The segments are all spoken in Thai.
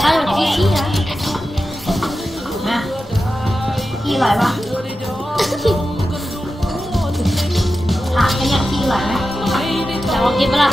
ใช่แบบขี้ขี้นะนะขี้ไหลปะถามแค่เนี้ยขี้ไหลไหมอยากลองกินไหมล่ะ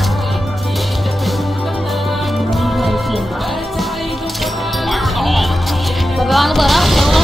ไม่เคยกินหรอเปิดไปวางระเบิดแล้วเร็วเลย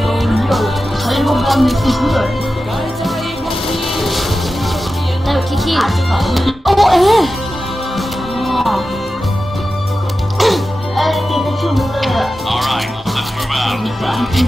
โยโย่เขาเล่นบอลบอลมีสิบเลยได้แบบขี้ขี้อาสองโอ้โหเอ๊ะอ๋อเอ้ยมีกระชุ่มเลยอะ All right, let's move out.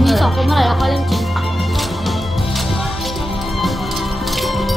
มีสองคนเมื่อไหร่เราค่อยเล่นจริง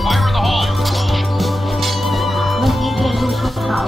Fire in the hole. เมื่อกี้เรียนดูชุดเขา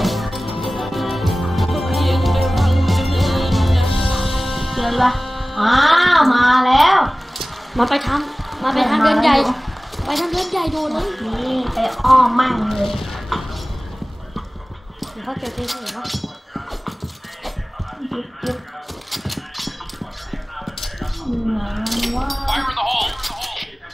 เจอละอ้าวมาแล้วมาไปทำมาไปทางเดินใหญ่ ไปทางเดินใหญ่โดนเลย นี่ไปอ้อมมั่งเลย เดี๋ยวเขาเจอเทสเห็น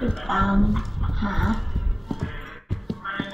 ติดตามหา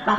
ไป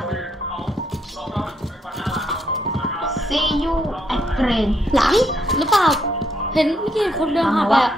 See you again หลังหรือเปล่า เห็นเมื่อกี้เห็นคนเดินผ่านไปอะ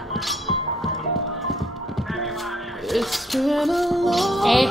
เอ๊ะ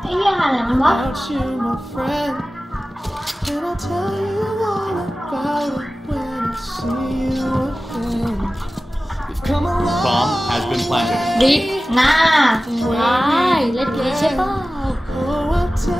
ไอ้เหี้ยอะไรมันวะ about you, my friend. And I'll tell you all about it when I see you again. We've come a from has been planted. Deep. Na. Right. Let me check out.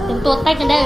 Chúng tôi tách lên đây.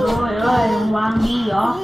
Trời ơi, hoàng đi đó.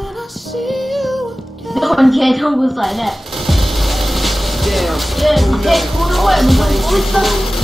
Nó còn chê thu cứ sợi nè.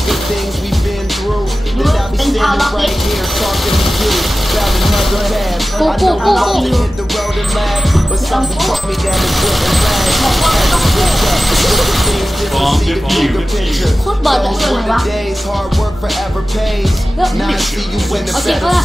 The things we've been through, then I'll be standing right here talking to you about another path. I know I'm gonna hit the road and laugh, but something brought me down this wooden line. โคตรบอดวะเลือะไรวะ โอเคก็ละ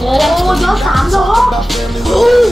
โอ้ยอดสามล้อโอ้ย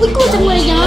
มันกูจังเลยยะ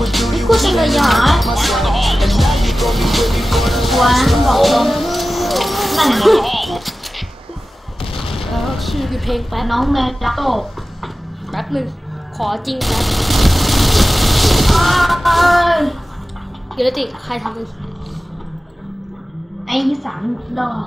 มันกูจังเลยยะหวานบอกลงนั่นแล้วชื่อเพลงแป๊บน้องแมนดักโตแป๊บหนึ่งขอจริงแป๊บ กิรติใครทำมันไอ้สามดอก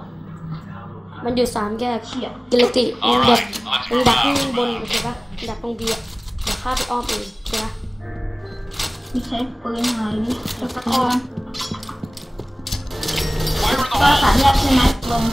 มันอยู่สามแยกเฉียดกิรติมึงดักมึงดักข้างบนโอเคปะดักตรงเบียร์เดี๋ยวข้าไปอ้อมเองโอเคปะมีใช้ปืนหนนี่จะตะออน Fire in the ก็สามแยกใช่ไหมลง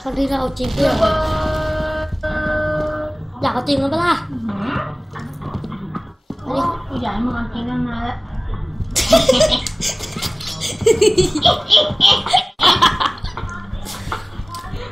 ครั้งที่เราเอาจริงเพื่อ อยากเอาจริงมันปะล่ะโอ้กูอยากให้มึงเอาจริงตั้งนานแล้ว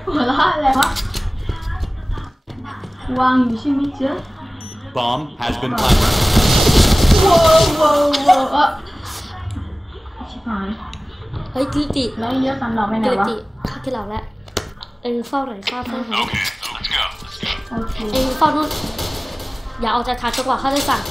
หัวเราะอะไรวะวางอยู่ใช่ไหมเจ๊ะ Bomb has been planted. ว้าวว้าวว้าวเออชิบหายเฮ้ยกิรติ แล้วเยอะสามดอกไปไหนกิรวะติข้าที่เราแล้ว เอ็งเฝ้าหน่อยข้าเฝ้าหน่อย Okay, let's go. Let's go. โอเคเอ็งเฝ้านู่นอย่าออกจากทางจนกว่าข้าจะสั่ง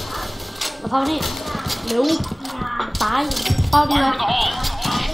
มาเฝ้านี่เร็วตายเฝ้าดี Fire แล้ว in the hole.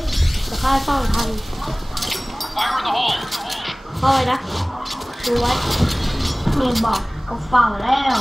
เดี๋ยวข้าเฝ้าทันเฝ้าไว้นะดูไว้เมย์บอกก็เฝ้าแล้ว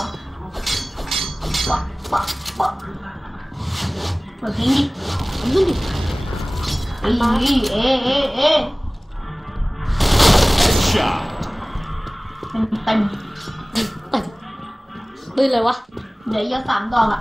ปะปะปะเปิดเพลงดิผมนู่นดิเอ๊ะเอ๊ะเอ๊ะ Headshot. เต็มเต็มเต็มปืนเลยวะ เหลือเยอะสามดอกอะ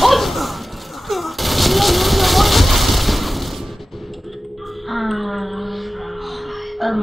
โอ๊ยอ่าเอิ่ม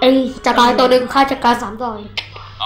เอ็งจะตายตัวหนึ่งข้าจัดการสามตัวเลย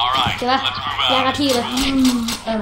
All right, ใช่ปะ let's move แย่งห out. น้าที่เลย อืมเออ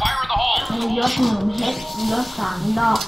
Fire in the hole. มี ยศหนึ่งเฮดยศสามดอก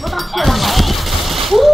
ก็ต้องเชื่อไงอู้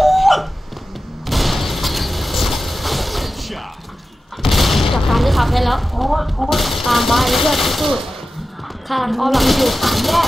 จากการที่ขับให้แล้วโอ้ยโอ้ยตามบ้ายเพื่อนสู้ๆข้างอ้อมหลังอยู่สามแยก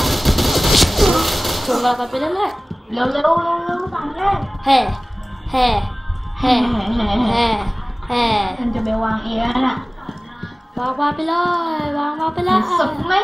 ชวนเรากันไปเรื่อยเร็วเร็วเร็วเร็วสามแยกแห่แห่แห่แหมแห่แห่มันจะไปวางเองแล้วน่ะวางวางไปเลยวางวางไปเลยนสดไหม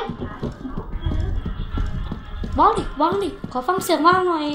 วางดิวางดิขอฟังเสียงว่างหน่อย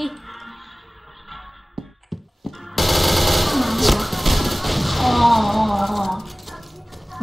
อ๋ออ๋ออ๋อ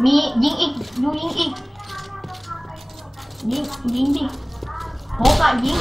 มียิงอีกยูยิงอีก ยิงยิงดิโหกะยิง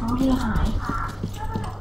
น้องที่หาย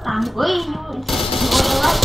ตามเอ้ยยูโดนเลย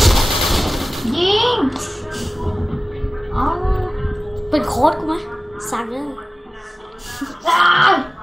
ยิงอ๋อเป็นโค้ดกูไหมสั่งเลยอ้าว Okay.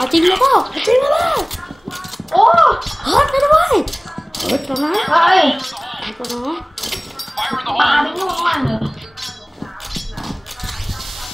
เอาจริงหรือเปล่าเอาจริงหรือเปล่าโอ้เฮ้ยไม่ได้เว้ยเฮ้ยตัวน้อยเฮ้ยตัวน้อย Fire in the ปา hole. ไปนู่นมากเลย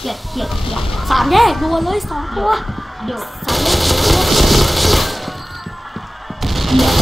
เกลียดเกลียดเกลียดสามแยกดวลเลยสองตัวเดี๋ยวสามแยกสองตัวเดี๋ยว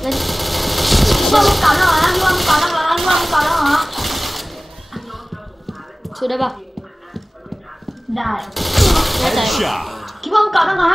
เล่นรวมก่อนแล้วเหรอรวมก่อนแล้วเหรอรวมก่อนแล้วเหรอช่วยได้ปะได้ แน่ใจ Shot. คิดว่าก่อนแล้วเหรอ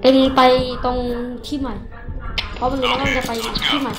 เอ็นไปตรงที่ใหม่ เพราะมันรู้ว่ามันจะไปที่ใหม่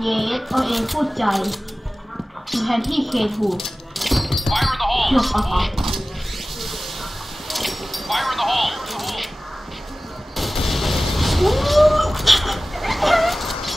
เยสเอาเองพูดใจแทนที่เคทู Fire in the หย hole. กเอาไป Fire in the hole.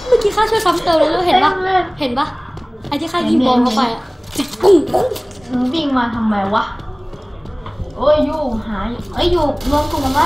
เมื่อกี้ข้าช่วยซ้ำเติมเลยแล้วเห็นปะต็มเลยเห็นปะไอ้ที่ข้ายิงบอลเข้าไปอะจิกปุ้งปุ้ง มึงวิ่งมาทำไมวะ โอ้ยยูหายเอ้ยยูรวมกลุ่มกันไว้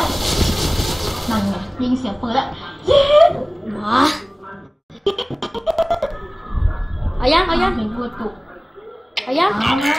นั่นไงยิงเสียงปืนแล้วเย้มาเอายังเอายังเห็นกูตุกเอายังเอามา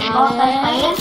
มาบอลเตะแล้ว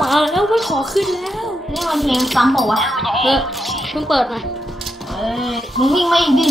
มาแล้วไม่ขอขึ้นแล้ว นี่มันเพลงซ้ำบอกว่าวะเออเพิ่งเปิดมาเอ้ยมึงวิ่งมาอีกดิ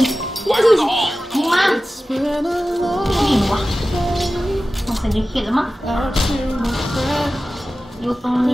ยิงมา Been a long ไม่ยิงวะ Can you hear them? Yêu con đi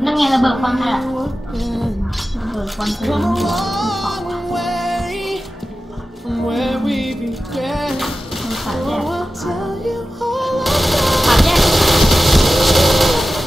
Nó nghe là bờ quan thôi ạ. Bờ quan thôi Where we began, I'll tell you all about it.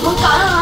Muốn cỡ đâu.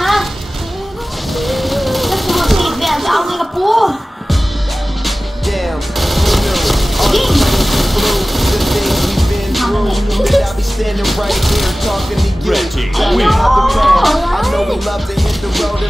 standing right here talking to you. Ready, I know the. I know we love to hit the road